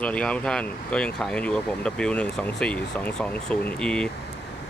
สวัสดีครับทุกท่านก็ยังขายกันอยู่กับผม W124220E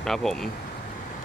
นะครับผม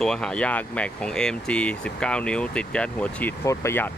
ตัวหายากแม็กของ AMG 19 นิ้ว ติดแก๊สหัวฉีดโคตรประหยัด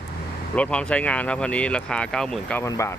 รถพร้อมใช้งานครับคันนี้ราคา 99,000 บาท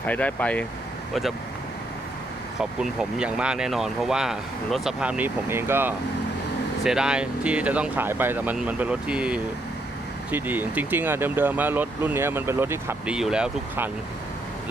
ใครได้ไปก็จะขอบคุณผมอย่างมากแน่นอน เพราะว่ารถสภาพนี้ผมเองก็เสียดายที่จะต้องขายไปแต่มันมันเป็นรถที่ที่ดี จริงๆอะเดิมๆอะรถรุ่นนี้มันเป็นรถที่ขับดีอยู่แล้วทุกคัน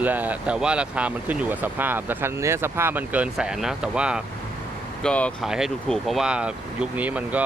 และแต่ว่าราคามันขึ้นอยู่กับสภาพ แต่คันนี้สภาพมันเกินแสนนะ แต่ว่าก็ขายให้ถูกๆเพราะว่ายุคนี้มันก็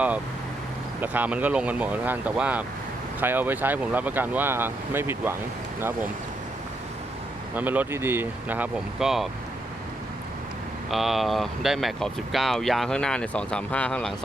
ราคามันก็ลงกันหมดทุกท่านแต่ว่าใครเอาไปใช้ผมรับประกันว่าไม่ผิดหวังนะครับผม มันเป็นรถที่ดีนะครับผมก็ได้แม็กขอบ 19 ยางข้างหน้าเนี่ย235 ข้างหลัง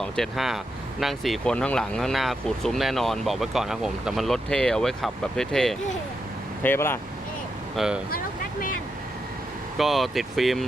275 นั่ง 4 คนข้างหลังข้างหน้าขูดซุ้มแน่นอนบอกไว้ก่อนนะครับผม แต่มันรถเท่เอาไว้ขับแบบเท่เท่ๆเท่ปะล่ะ เท่เออ มาลบแบทแมนก็ติดฟิล์ม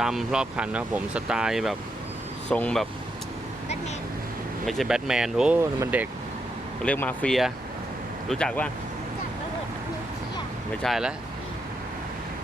ดำรอบคันนะครับผมสไตล์แบบทรงแบบแบทแมนไม่ใช่แบทแมนโอ้นั่นมันเด็กเขาเรียกมาเฟีย รู้จักว่าจากระเบิดนิวเคลียร์ไม่ใช่แล้ว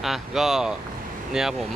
อะ ก็เนี่ยครับผม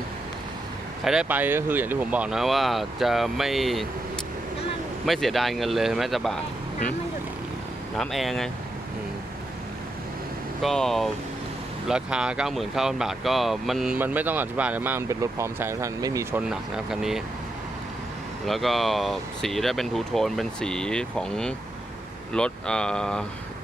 ใครได้ไปก็คืออย่างที่ผมบอกนะว่าจะไม่น้ำมันไม่เสียดายเงินเลยแม้แต่บาทหืมน้ำมันหยุดอะน้ำแอร์ไงอืมก็ ราคา9 0 0 0 0 9,000บาทก็มันมันไม่ต้องอธิบายอะไรมาก มันเป็นรถพร้อมใช้ท่านไม่มีชนหนักนะครับคันนี้ แล้วก็สีได้เป็นทูโทนเป็นสีของรถเอ่อ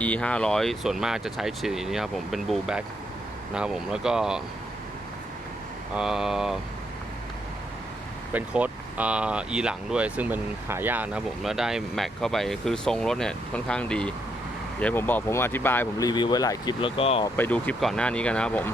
e 5 0 0ส่วนมากจะใช้สีนี้ครับผมเป็นบูแบ็กนะครับผมแล้วก็เอ่อเป็นโค้ดอ่อ e หลังด้วย ซึ่งเป็นหายากนะผมแล้วได้แม็กเข้าไปคือทรงรถเนี่ยค่อนข้างดี เดี๋ยวผมบอกผมอธิบายผมรีวิวไว้หลายคลิป แล้วก็ไปดูคลิปก่อนหน้านี้กันนะครับผม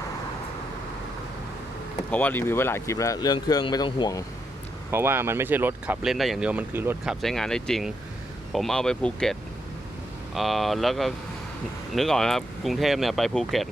เพราะว่ารีวิวไว้หลายคลิปแล้วเรื่องเครื่องไม่ต้องห่วง เพราะว่ามันไม่ใช่รถขับเล่นได้อย่างเดียวมันคือรถขับใช้งานได้จริง ผมเอาไปภูเก็ตเอ่อแล้วก็นึกออกนะครับกรุงเทพเนี่ยไปภูเก็ต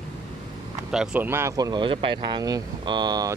แต่ส่วนมากคนเขาจะไปทาง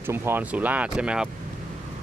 ชุมพรสุราษฎร์ใช่ไหมครับ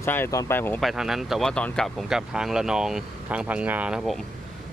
ใช่ตอนไปผมก็ไปทางนั้น แต่ว่าตอนกลับผมกลับทางระนองทางพังงานะครับผม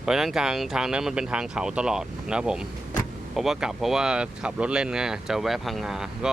ราะฉะนั้นทางทางนั้นมันเป็นทางเขาตลอดนะผม เพราะว่ากลับเพราะว่าขับรถเล่นไงจะแวะพังงา ก็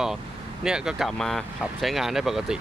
เนี่ยก็กลับมาขับใช้งานได้ปกติ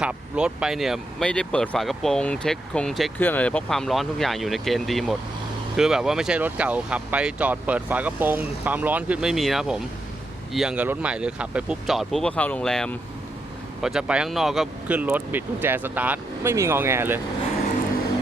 ขับรถไปเนี่ยไม่ได้เปิดฝากระโปรงเช็คคงเช็คเครื่องอะไรเพราะความร้อนทุกอย่างอยู่ในเกณฑ์ดีหมด คือแบบว่าไม่ใช่รถเก่าขับไปจอดเปิดฝากระโปรงความร้อนขึ้นไม่มีนะผมเอียงกับรถใหม่เลยขับไปปุ๊บจอดปุ๊บก็เข้าโรงแรมพอจะไปข้างนอกก็ขึ้นรถบิดกุญแจสตาร์ทไม่มีงอแงเลย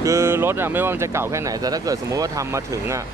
คือรถอะไม่ว่ามันจะเก่าแค่ไหน แต่ถ้าเกิดสมมุติว่าทำมาถึงอะ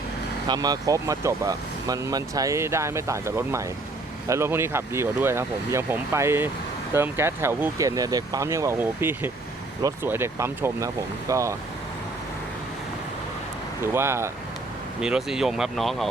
ทำมาครบมาจบอะมันมันใช้ได้ไม่ต่างจากรถใหม่ แล้วรถพวกนี้ขับดีกว่าด้วยนะครับผมอย่างผมไปเติมแก๊สแถวภูเก็ตเนี่ยเด็กปั๊มยังบอกโอ้โหพี่รถสวยเด็กปั๊มชมนะผมก็ ถือว่ามีรสนิยมครับน้องเขา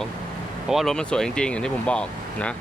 เพราะว่ารถมันสวยจริงๆอย่างที่ผมบอกนะ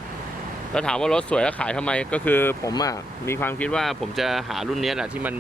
แล้วถามว่ารถสวยแล้วขายทำไมก็คือ ผมอะมีความคิดว่าผมจะหารุ่นนี้แหละที่มัน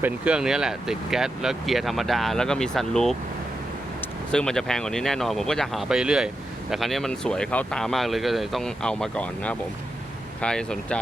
เป็นเครื่องนี้แหละ ติดแก๊สแล้วเกียร์ธรรมดา แล้วก็มีซันรูฟซึ่งมันจะแพงกว่านี้แน่นอน ผมก็จะหาไปเรื่อย แต่ครั้นี้มันสวยเข้าตามากเลยก็เลยต้องเอามาก่อนนะครับผม ใครสนใจ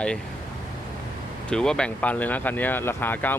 ถือว่าแบ่งปันเลยนะคันนี้ราคา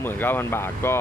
99,000 บาทก็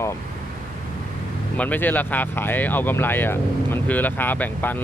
มันไม่ใช่ราคาขายเอากำไรอะ มันคือราคาแบ่งปัน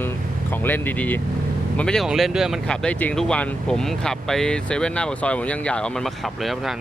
ของเล่นดีๆ มันไม่ใช่ของเล่นด้วย มันขับได้จริงทุกวัน ผมขับไปเซเว่นหน้าปากซอย ผมยังอยากเอามันมาขับเลยครับท่าน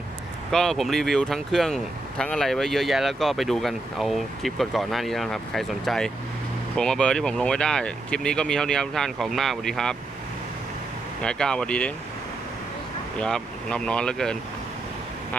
ก็ผมรีวิวทั้งเครื่องทั้งอะไรไว้เยอะแยะแล้วก็ไปดูกันเอาคลิปก่อนๆหน้านี้นะครับ ใครสนใจผมมาเบอร์ที่ผมลงไว้ได้ คลิปนี้ก็มีเท่านี้ครับทุกท่านขอบหน้าสวัสดีครับไงก้าวสวัสดีเด้ครับนอบน้อนเหลือเกิน